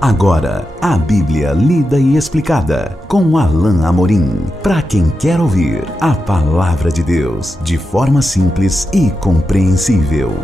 Agora, a Bíblia lida e explicada com Alain Amorim. Para quem quer ouvir a palavra de Deus de forma simples e compreensível.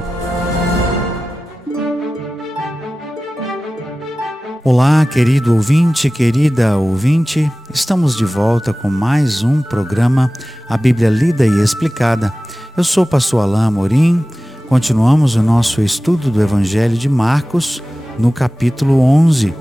Olá, querido ouvinte, querida ouvinte. Estamos de volta com mais um programa A Bíblia lida e explicada. Eu sou o pastor Alain Amorim. Continuamos o nosso estudo do Evangelho de Marcos no capítulo 11.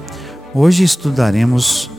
Hoje estudaremos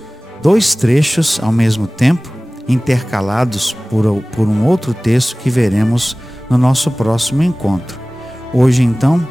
dois trechos ao mesmo tempo, intercalados por, por um outro texto que veremos no nosso próximo encontro. Hoje, então,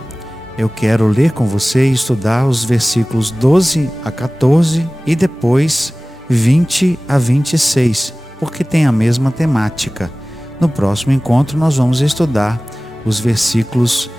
eu quero ler com você e estudar os versículos 12 a 14 e depois 20 a 26, porque tem a mesma temática. No próximo encontro, nós vamos estudar os versículos uh,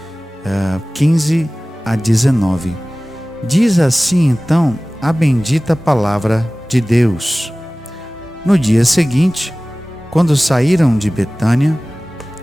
eh, 15 a 19. Diz assim então a bendita palavra de Deus. No dia seguinte, quando saíram de Betânia,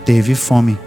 teve fome.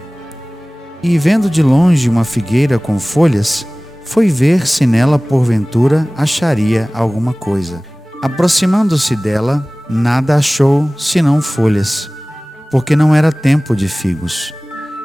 E vendo de longe uma figueira com folhas, foi ver se nela porventura acharia alguma coisa. Aproximando-se dela, nada achou senão folhas, porque não era tempo de figos.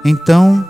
Então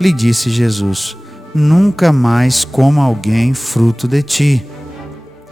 lhe disse Jesus: nunca mais coma alguém fruto de ti.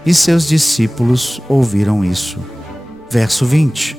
E seus discípulos ouviram isso. Verso 20: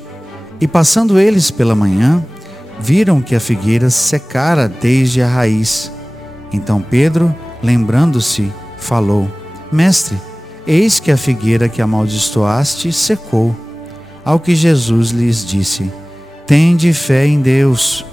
E passando eles pela manhã, viram que a figueira secara desde a raiz. Então Pedro, lembrando-se, falou: Mestre, eis que a figueira que amaldiçoaste secou. Ao que Jesus lhes disse: Tende fé em Deus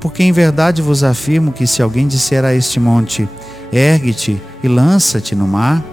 porque em verdade vos afirmo que se alguém disser a este monte: ergue-te e lança-te no mar,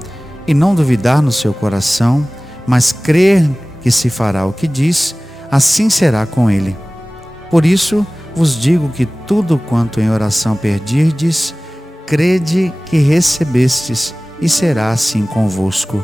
e não duvidar no seu coração, mas crer que se fará o que diz, assim será com ele. Por isso vos digo que tudo quanto em oração perdirdes, crede que recebestes, e será assim convosco.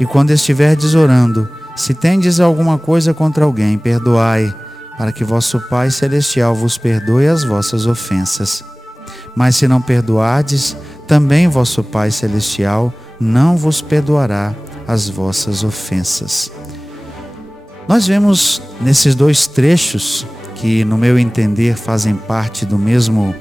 E quando estiverdes orando, se tendes alguma coisa contra alguém, perdoai para que vosso Pai Celestial vos perdoe as vossas ofensas. Mas se não perdoardes, também vosso Pai Celestial não vos perdoará as vossas ofensas. Nós vemos nesses dois trechos, que no meu entender fazem parte do mesmo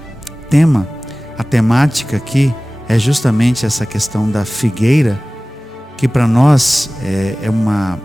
tema, a temática aqui é justamente essa questão da figueira, que para nós é, é uma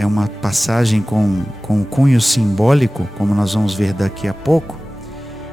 é uma passagem com, com cunho simbólico, como nós vamos ver daqui a pouco,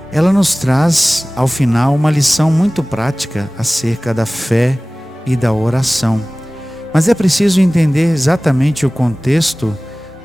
ela nos traz, ao final, uma lição muito prática acerca da fé e da oração. Mas é preciso entender exatamente o contexto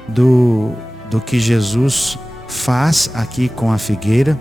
do, do que Jesus faz aqui com a figueira,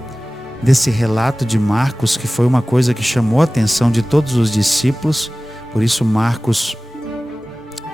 desse relato de Marcos, que foi uma coisa que chamou a atenção de todos os discípulos, por isso Marcos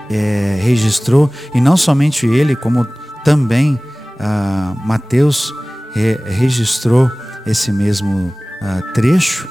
é, registrou, e não somente ele, como também ah, Mateus re, registrou esse mesmo ah, trecho.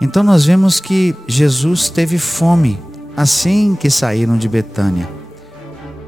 Então nós vemos que Jesus teve fome assim que saíram de Betânia.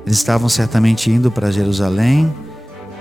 Eles estavam certamente indo para Jerusalém.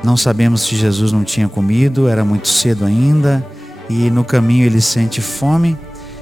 Não sabemos se Jesus não tinha comido, era muito cedo ainda, e no caminho ele sente fome,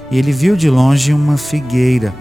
e ele viu de longe uma figueira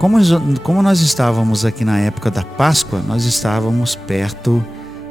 como, como nós estávamos aqui na época da Páscoa, nós estávamos perto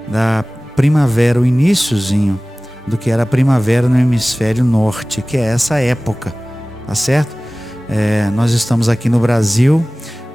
da primavera, o iníciozinho do que era a primavera no hemisfério norte, que é essa época, tá certo? É, nós estamos aqui no Brasil,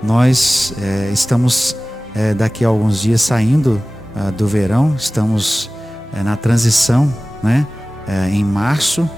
nós é, estamos é, daqui a alguns dias saindo ah, do verão, estamos é, na transição, né? É, em março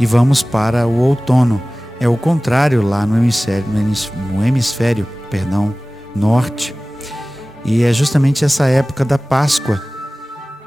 e vamos para o outono. É o contrário lá no hemisfério, no hemisfério perdão, norte. E é justamente essa época da Páscoa.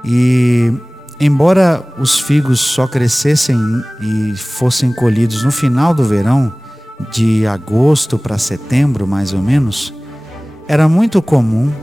E embora os figos só crescessem e fossem colhidos no final do verão, de agosto para setembro mais ou menos, era muito comum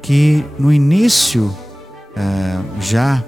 que no início eh, já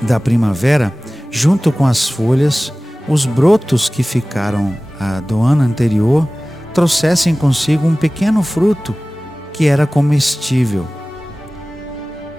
da primavera, junto com as folhas, os brotos que ficaram ah, do ano anterior trouxessem consigo um pequeno fruto que era comestível.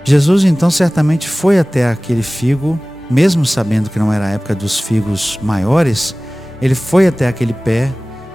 Jesus então certamente foi até aquele figo, mesmo sabendo que não era a época dos figos maiores, ele foi até aquele pé,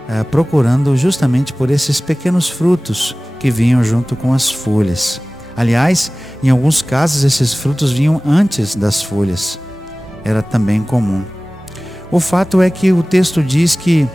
eh, procurando justamente por esses pequenos frutos que vinham junto com as folhas. Aliás, em alguns casos, esses frutos vinham antes das folhas. Era também comum. O fato é que o texto diz que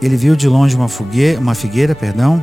ele viu de longe uma, fogueira, uma figueira, perdão,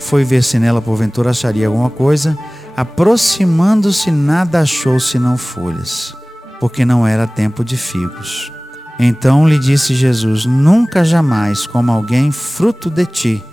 foi ver se nela porventura acharia alguma coisa. Aproximando-se, nada achou senão folhas, porque não era tempo de figos. Então lhe disse Jesus: Nunca jamais coma alguém fruto de ti.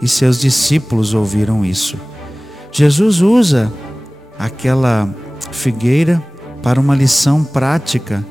E seus discípulos ouviram isso. Jesus usa aquela figueira para uma lição prática,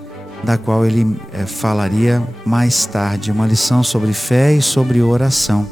da qual ele é, falaria mais tarde, uma lição sobre fé e sobre oração.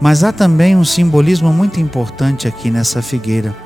Mas há também um simbolismo muito importante aqui nessa figueira.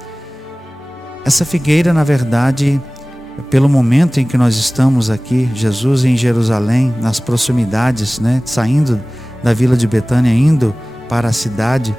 Essa figueira, na verdade, pelo momento em que nós estamos aqui, Jesus em Jerusalém, nas proximidades, né, saindo da vila de Betânia, indo para a cidade,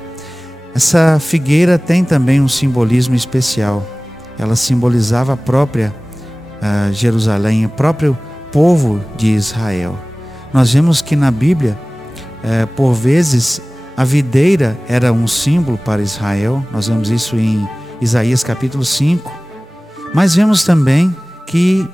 essa figueira tem também um simbolismo especial. Ela simbolizava a própria uh, Jerusalém, o próprio povo de Israel. Nós vemos que na Bíblia, uh, por vezes, a videira era um símbolo para Israel. Nós vemos isso em Isaías capítulo 5. Mas vemos também que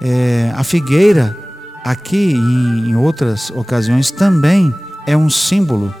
uh, a figueira, aqui em outras ocasiões, também é um símbolo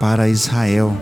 para Israel.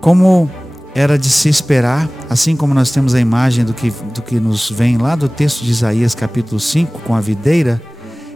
Como era de se esperar, assim como nós temos a imagem do que, do que nos vem lá do texto de Isaías capítulo 5, com a videira,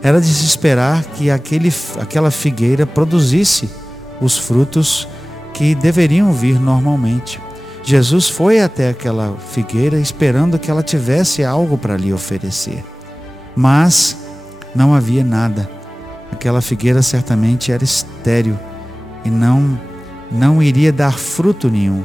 era de se esperar que aquele, aquela figueira produzisse os frutos que deveriam vir normalmente. Jesus foi até aquela figueira esperando que ela tivesse algo para lhe oferecer. Mas não havia nada. Aquela figueira certamente era estéril e não não iria dar fruto nenhum.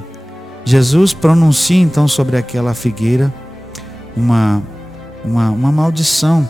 Jesus pronuncia então sobre aquela figueira uma, uma, uma maldição,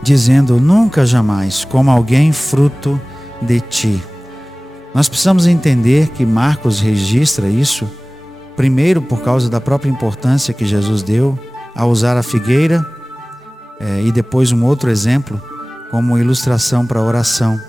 dizendo: Nunca jamais como alguém fruto de ti. Nós precisamos entender que Marcos registra isso, primeiro por causa da própria importância que Jesus deu a usar a figueira, é, e depois um outro exemplo como ilustração para a oração.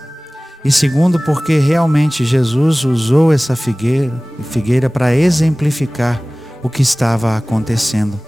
E segundo, porque realmente Jesus usou essa figueira, figueira para exemplificar o que estava acontecendo.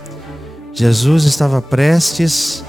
Jesus estava prestes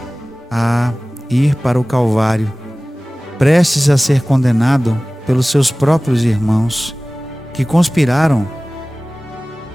a ir para o Calvário, prestes a ser condenado pelos seus próprios irmãos, que conspiraram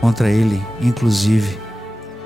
contra ele, inclusive.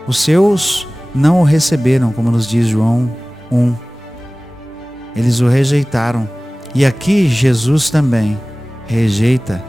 Os seus não o receberam, como nos diz João 1. Eles o rejeitaram e aqui Jesus também rejeita.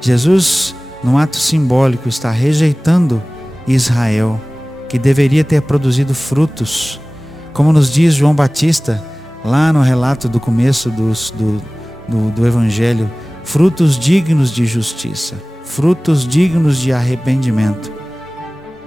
Jesus, num ato simbólico, está rejeitando Israel, que deveria ter produzido frutos. Como nos diz João Batista, lá no relato do começo dos, do, do, do Evangelho, frutos dignos de justiça, frutos dignos de arrependimento.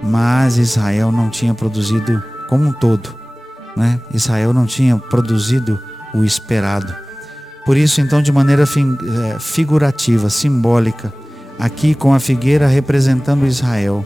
Mas Israel não tinha produzido como um todo, né? Israel não tinha produzido o esperado. Por isso, então, de maneira é, figurativa, simbólica, aqui com a figueira representando Israel,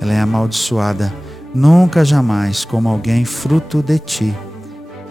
ela é amaldiçoada. Nunca jamais como alguém fruto de ti.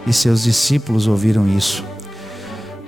E seus discípulos ouviram isso.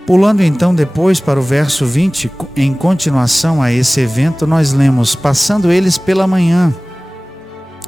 Pulando então depois para o verso 20, em continuação a esse evento, nós lemos: Passando eles pela manhã,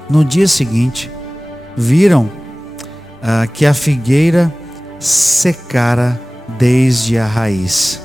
no dia seguinte, viram ah, que a figueira secara desde a raiz.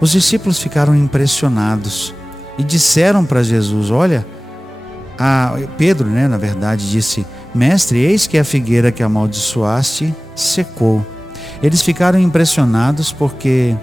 Os discípulos ficaram impressionados e disseram para Jesus: Olha, Pedro, né, na verdade, disse: Mestre, eis que a figueira que amaldiçoaste secou. Eles ficaram impressionados porque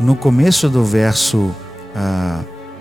no começo do verso ah,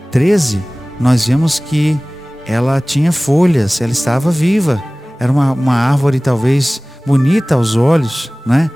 13, nós vemos que ela tinha folhas, ela estava viva, era uma, uma árvore talvez bonita aos olhos, né?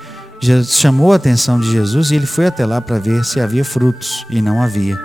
Chamou a atenção de Jesus e ele foi até lá para ver se havia frutos e não havia.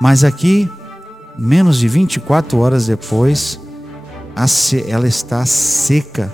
Mas aqui, menos de 24 horas depois, ela está seca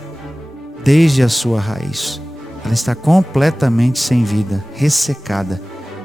desde a sua raiz. Ela está completamente sem vida, ressecada.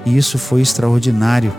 E isso foi extraordinário.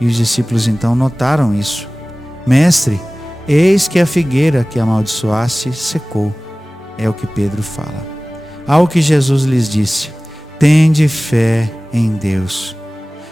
E os discípulos então notaram isso. Mestre, eis que a figueira que amaldiçoaste secou. É o que Pedro fala. Ao que Jesus lhes disse: Tende fé em Deus.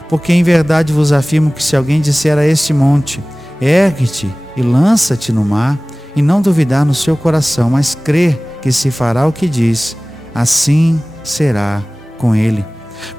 Porque em verdade vos afirmo que se alguém disser a este monte, ergue-te e lança-te no mar, e não duvidar no seu coração, mas crer que se fará o que diz, assim será com ele.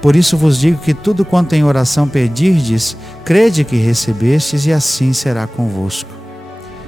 Por isso vos digo que tudo quanto em oração pedirdes, crede que recebestes, e assim será convosco.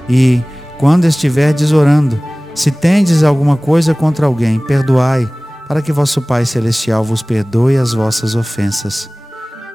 E, quando estiverdes orando, se tendes alguma coisa contra alguém, perdoai, para que vosso Pai Celestial vos perdoe as vossas ofensas.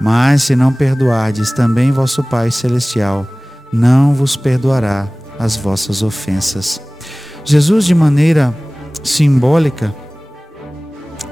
Mas se não perdoardes, também vosso Pai Celestial não vos perdoará as vossas ofensas. Jesus, de maneira simbólica,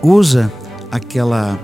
usa aquela,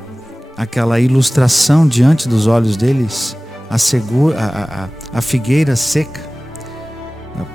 aquela ilustração diante dos olhos deles, a, segura, a, a, a figueira seca,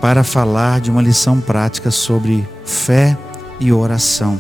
para falar de uma lição prática sobre fé e oração,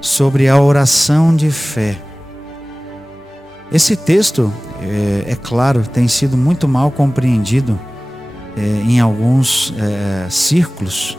sobre a oração de fé. Esse texto, é, é claro, tem sido muito mal compreendido é, em alguns é, círculos,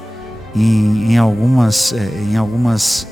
em, em algumas, é, em algumas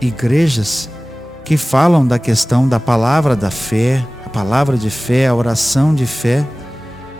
igrejas que falam da questão da palavra da fé, a palavra de fé, a oração de fé,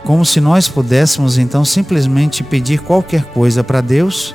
como se nós pudéssemos então simplesmente pedir qualquer coisa para Deus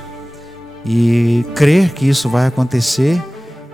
e crer que isso vai acontecer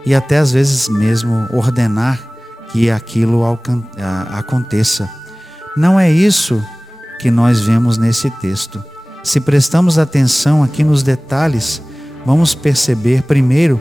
e até às vezes mesmo ordenar que aquilo aconteça. Não é isso que nós vemos nesse texto. Se prestamos atenção aqui nos detalhes, vamos perceber primeiro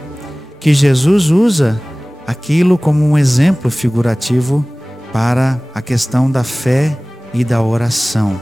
que Jesus usa aquilo como um exemplo figurativo para a questão da fé e da oração.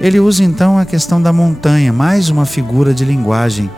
Ele usa então a questão da montanha, mais uma figura de linguagem.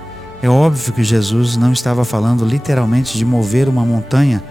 É óbvio que Jesus não estava falando literalmente de mover uma montanha.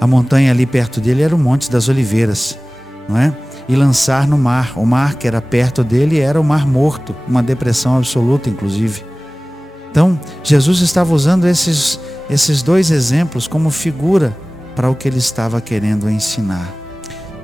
A montanha ali perto dele era o Monte das Oliveiras, não é? e lançar no mar. O mar que era perto dele era o mar morto, uma depressão absoluta, inclusive. Então, Jesus estava usando esses, esses dois exemplos como figura para o que ele estava querendo ensinar.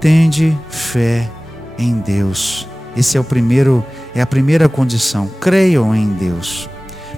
Tende fé em Deus. Esse é o primeiro, é a primeira condição. Creiam em Deus.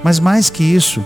Mas mais que isso,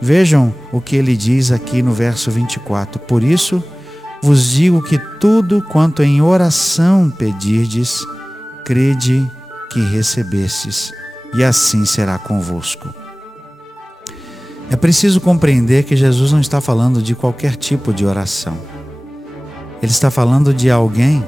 vejam o que ele diz aqui no verso 24. Por isso, vos digo que tudo quanto em oração pedirdes, crede que recebestes, e assim será convosco. É preciso compreender que Jesus não está falando de qualquer tipo de oração. Ele está falando de alguém,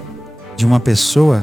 de uma pessoa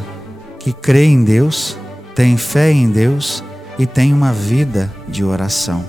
que crê em Deus, tem fé em Deus e tem uma vida de oração.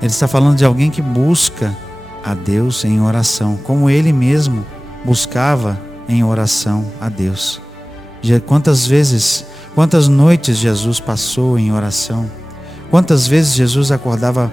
Ele está falando de alguém que busca a Deus em oração, como ele mesmo buscava em oração a Deus. Quantas vezes, quantas noites Jesus passou em oração? Quantas vezes Jesus acordava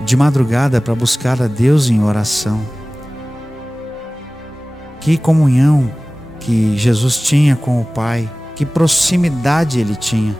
de madrugada para buscar a Deus em oração? Que comunhão que Jesus tinha com o Pai, que proximidade ele tinha.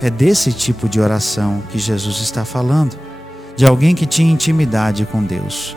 É desse tipo de oração que Jesus está falando, de alguém que tinha intimidade com Deus.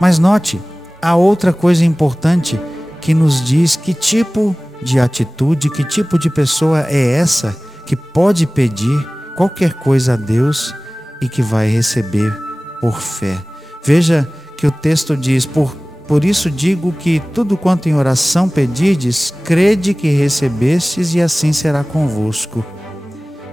Mas note, há outra coisa importante que nos diz que tipo de atitude, que tipo de pessoa é essa que pode pedir qualquer coisa a Deus e que vai receber por fé. Veja que o texto diz: Por, por isso digo que tudo quanto em oração pedirdes, crede que recebestes e assim será convosco.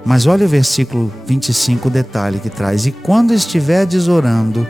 Mas olha o versículo 25, o detalhe que traz: E quando estiverdes orando,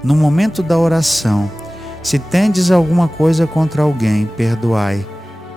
no momento da oração, se tendes alguma coisa contra alguém, perdoai,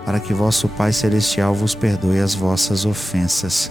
para que vosso Pai Celestial vos perdoe as vossas ofensas.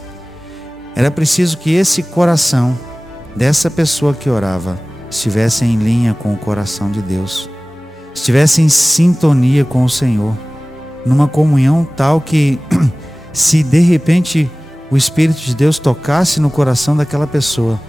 Era preciso que esse coração dessa pessoa que orava estivesse em linha com o coração de Deus, estivesse em sintonia com o Senhor, numa comunhão tal que, se de repente o Espírito de Deus tocasse no coração daquela pessoa,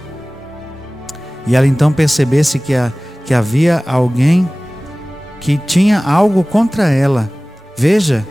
e ela então percebesse que, a, que havia alguém que tinha algo contra ela. Veja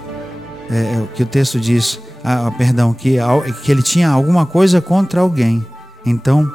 é, é, o que o texto diz, ah, perdão, que, que ele tinha alguma coisa contra alguém. Então,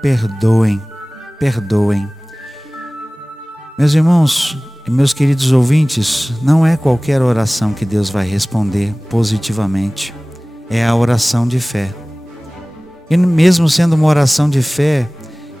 perdoem, perdoem. Meus irmãos e meus queridos ouvintes, não é qualquer oração que Deus vai responder positivamente, é a oração de fé. E mesmo sendo uma oração de fé,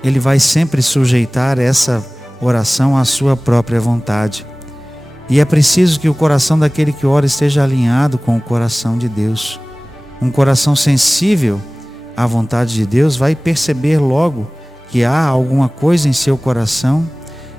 ele vai sempre sujeitar essa oração à sua própria vontade. E é preciso que o coração daquele que ora esteja alinhado com o coração de Deus. Um coração sensível à vontade de Deus vai perceber logo que há alguma coisa em seu coração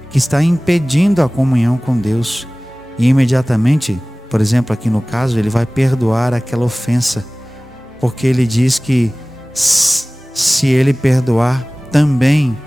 que está impedindo a comunhão com Deus. E imediatamente, por exemplo, aqui no caso, ele vai perdoar aquela ofensa, porque ele diz que se ele perdoar, também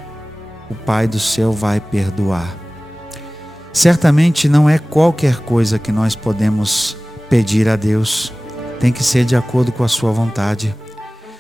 o Pai do céu vai perdoar. Certamente não é qualquer coisa que nós podemos pedir a Deus, tem que ser de acordo com a Sua vontade.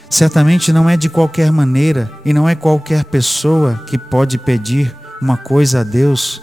Certamente não é de qualquer maneira e não é qualquer pessoa que pode pedir uma coisa a Deus,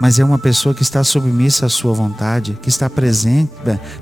mas é uma pessoa que está submissa à Sua vontade, que está presente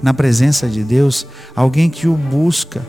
na presença de Deus, alguém que o busca.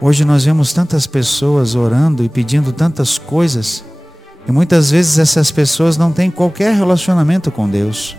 Hoje nós vemos tantas pessoas orando e pedindo tantas coisas e muitas vezes essas pessoas não têm qualquer relacionamento com Deus.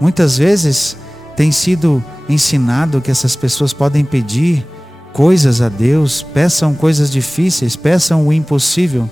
Muitas vezes tem sido ensinado que essas pessoas podem pedir coisas a Deus, peçam coisas difíceis, peçam o impossível,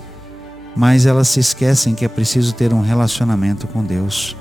mas elas se esquecem que é preciso ter um relacionamento com Deus.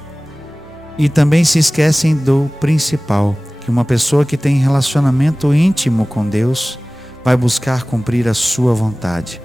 E também se esquecem do principal, que uma pessoa que tem relacionamento íntimo com Deus vai buscar cumprir a sua vontade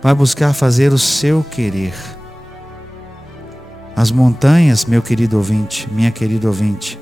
vai buscar fazer o seu querer. As montanhas, meu querido ouvinte, minha querida ouvinte,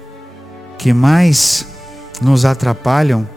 que mais nos atrapalham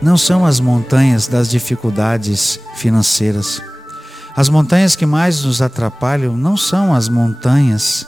não são as montanhas das dificuldades financeiras. As montanhas que mais nos atrapalham não são as montanhas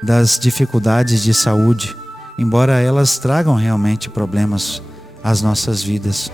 das dificuldades de saúde, embora elas tragam realmente problemas às nossas vidas.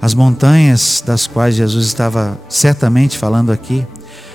As montanhas das quais Jesus estava certamente falando aqui,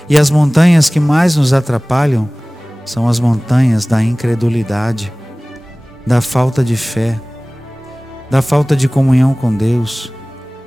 e as montanhas que mais nos atrapalham são as montanhas da incredulidade, da falta de fé, da falta de comunhão com Deus,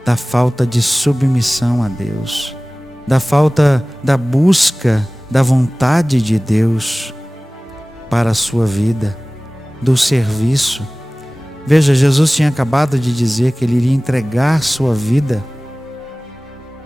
da falta de submissão a Deus, da falta da busca da vontade de Deus para a sua vida, do serviço Veja, Jesus tinha acabado de dizer que ele iria entregar sua vida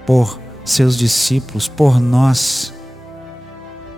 por seus discípulos, por nós.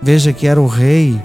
Veja que era o Rei,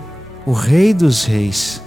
o Rei dos Reis.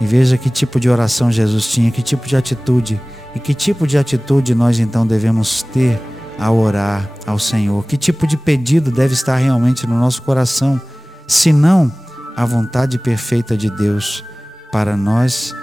E veja que tipo de oração Jesus tinha, que tipo de atitude. E que tipo de atitude nós então devemos ter ao orar ao Senhor. Que tipo de pedido deve estar realmente no nosso coração, se não a vontade perfeita de Deus para nós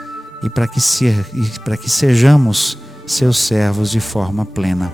e para que, ser, para que sejamos seus servos de forma plena.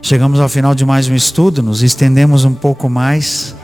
Chegamos ao final de mais um estudo, nos estendemos um pouco mais.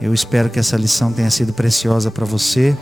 Eu espero que essa lição tenha sido preciosa para você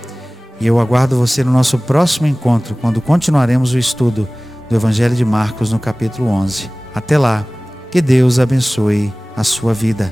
e eu aguardo você no nosso próximo encontro, quando continuaremos o estudo do Evangelho de Marcos no capítulo 11. Até lá, que Deus abençoe a sua vida.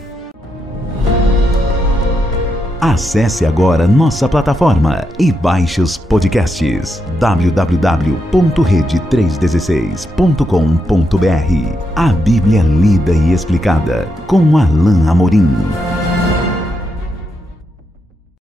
Acesse agora nossa plataforma e baixe os podcasts www.rede316.com.br. A Bíblia lida e explicada com Alain Amorim.